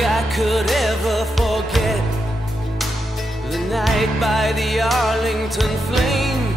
I could ever forget the night by the Arlington flame?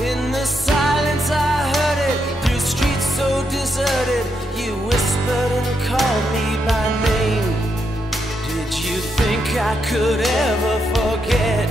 In the silence, I heard it through streets so deserted. You whispered and called me by name. Did you think I could ever forget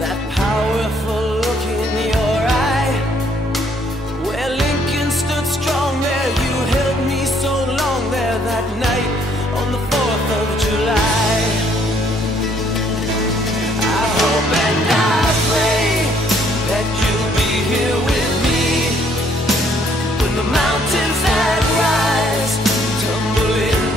that powerful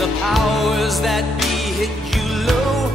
the powers that be hit you low,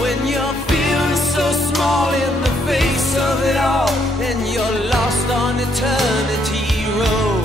when you're feeling so small in the face of it all, and you're lost on eternity road,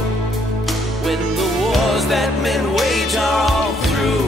when the wars that men wage are all through,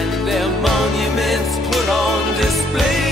and their monuments put on display.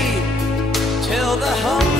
Tell the hungry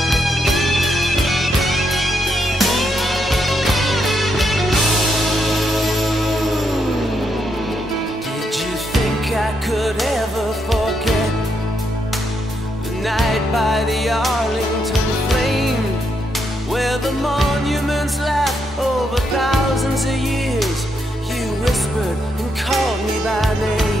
by name.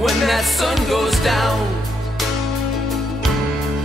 when that sun goes down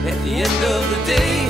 at the end of the day.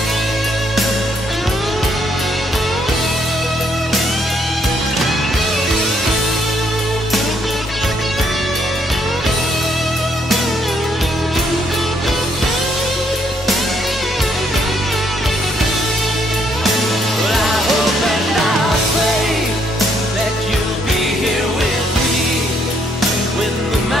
the man.